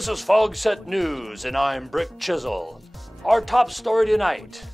This is Fogset News, and I'm Brick Chisel. Our top story tonight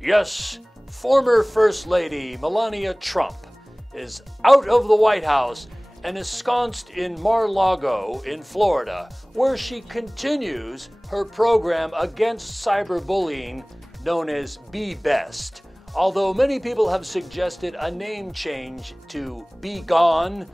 yes, former First Lady Melania Trump is out of the White House and ensconced in Mar Lago in Florida, where she continues her program against cyberbullying known as Be Best. Although many people have suggested a name change to Be Gone,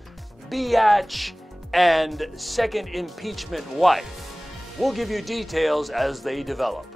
Biatch, and Second Impeachment Wife. We'll give you details as they develop.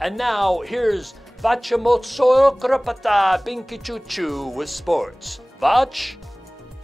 And now, here's Vachimotso Krapata Binkichuchu with sports. Vach?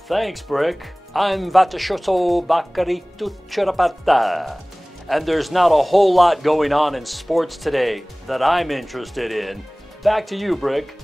Thanks, Brick. I'm Vatashoto Bakaritu Churapata. And there's not a whole lot going on in sports today that I'm interested in. Back to you, Brick.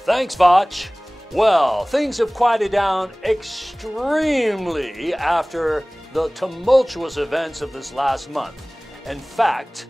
Thanks, Vach. Well, things have quieted down extremely after the tumultuous events of this last month. In fact,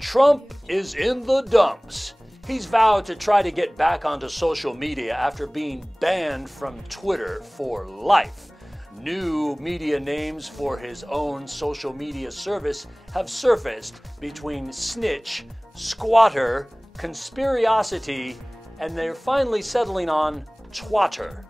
Trump is in the dumps. He's vowed to try to get back onto social media after being banned from Twitter for life. New media names for his own social media service have surfaced between Snitch, Squatter, Conspiriosity, and they're finally settling on Twatter.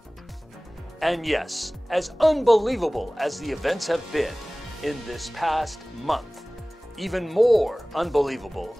And yes, as unbelievable as the events have been in this past month, even more unbelievable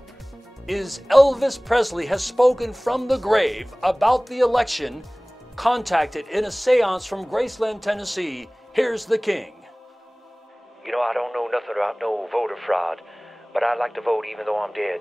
is Elvis Presley has spoken from the grave about the election, contacted in a seance from Graceland, Tennessee. Here's the king. You know, I don't know nothing about no voter fraud, but I'd like to vote even though I'm dead.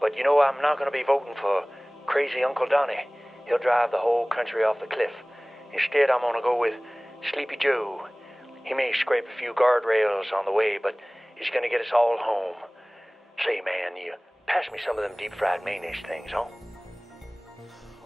But you know, I'm not going to be voting for crazy Uncle Donny. He'll drive the whole country off the cliff. Instead, I'm to go with Sleepy Joe. He may scrape a few guardrails on the way, but he's to get us all home. Say, man, you pass me some of them deep fried mayonnaise things, huh?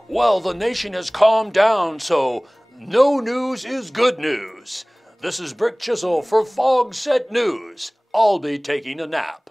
Well, the nation has calmed down, so no news is good news. This is Brick Chisel for Fogset News. I'll be taking a nap.